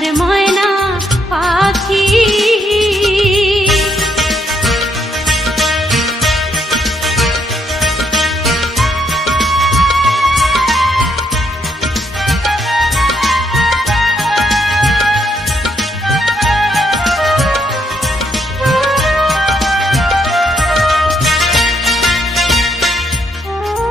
আমার মা